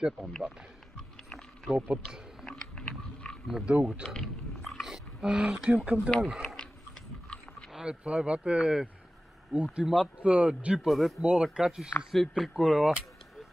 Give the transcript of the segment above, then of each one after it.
Чепам, бате. Този път на дългото. А, отивам към Драго. Ай, това е, бате, ултимат а, джипа, дет мога да качи 63 колела.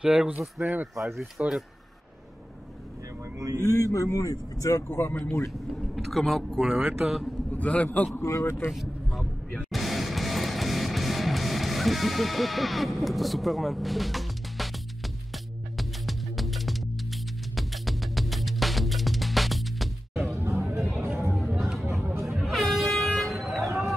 Че го заснеме, това е за историята. И маймуни, тук цяла кола маймуни. Тук малко колелета, отзаде малко колелета. Малко пиян. Като Супермен.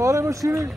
Оле, машини!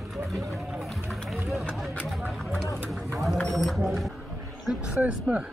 Тип се сме.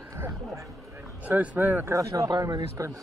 Се сме, накрая ще направим един спринт.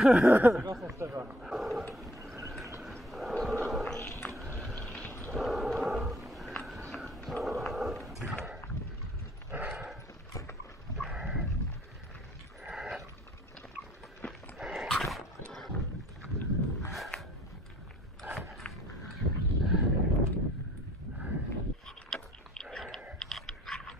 Идеално. Като знам,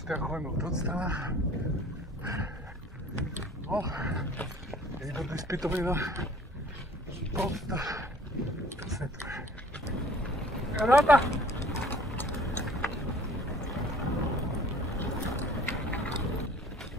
че трябва да ходим от тази страна. Но, идва да изпитаме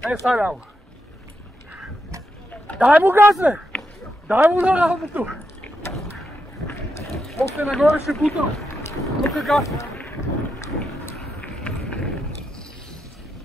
На полцата. След това. Едната! Е, сега ляво. Дай му газ, бе! Дай му на работа! Още нагоре ще бутам. Тук е газ.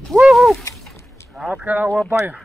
Уху! Атка на лабаня.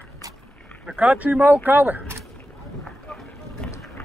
Така че има окале.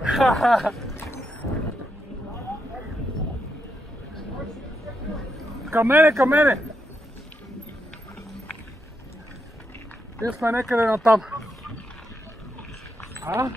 Към мене, към мене! Jesmo je nekada na tam. A?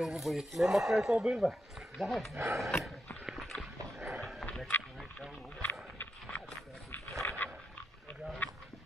А? Дълго бъде. Нема къде се обирва. Давай.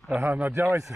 Ага, надявай се.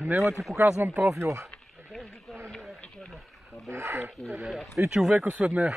Нема ти показвам профила. И човека след нея.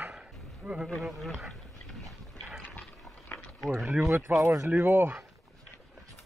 Лъжливо е това, лъжливо.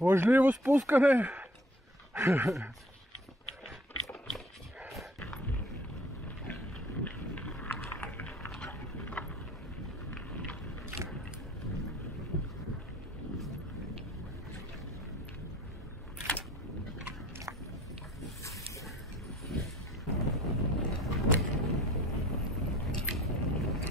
Лъжливо спускане.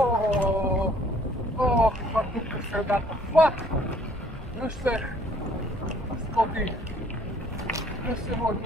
Oh, oh, mă duc că se dată fac. Nu se scoti. Nu se vor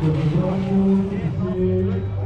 The Lord is here.